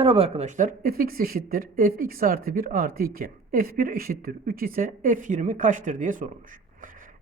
Merhaba arkadaşlar. fx eşittir fx artı 1 artı 2. f1 eşittir 3 ise f20 kaçtır diye sorulmuş.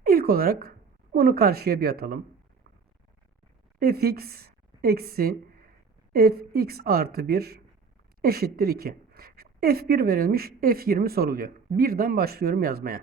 İlk olarak bunu karşıya bir atalım. fx eksi fx artı 1 eşittir 2. f1 verilmiş f20 soruluyor. Birden başlıyorum yazmaya.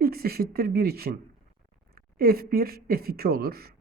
x eşittir 1 için f1 f2 olur.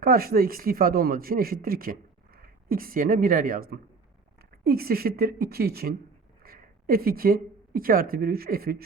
Karşıda x'li ifade olmadığı için eşittir 2. x yerine birer yazdım. x eşittir 2 için f2 2 artı 1 3 f3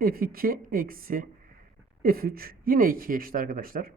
f2 eksi f3 yine 2'ye eşit arkadaşlar.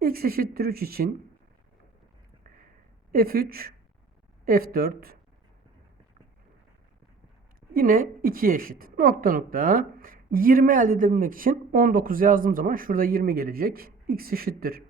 x eşittir 3 için f3 f4 yine 2'ye eşit. Nokta nokta 20 elde edebilmek için 19 yazdığım zaman şurada 20 gelecek. x eşittir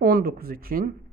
19 için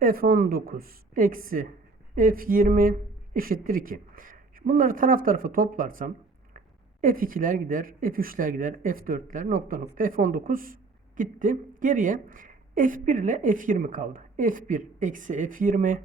f19 eksi f20 eşittir 2. Şimdi bunları taraf tarafa toplarsam f2'ler gider, f3'ler gider, f4'ler nokta nokta f19 gitti. Geriye f1 ile f20 kaldı. f1 eksi f20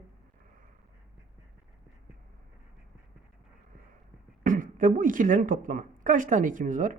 ve bu ikilerin toplamı. Kaç tane ikimiz var?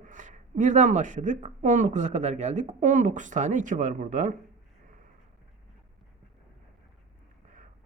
Birden başladık. 19'a kadar geldik. 19 tane 2 var burada.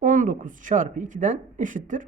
19 çarpı 2'den eşittir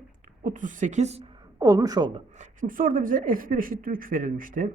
38 olmuş oldu. Şimdi soruda bize f1 eşittir 3 verilmişti.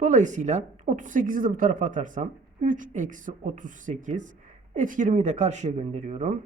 Dolayısıyla 38'i de bu tarafa atarsam 3 eksi 38 f20'yi de karşıya gönderiyorum.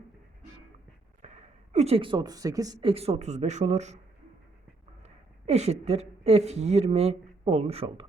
3 eksi 38 eksi 35 olur. Eşittir f20 olmuş oldu.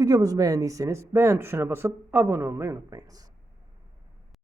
Videomuzu beğendiyseniz beğen tuşuna basıp abone olmayı unutmayınız.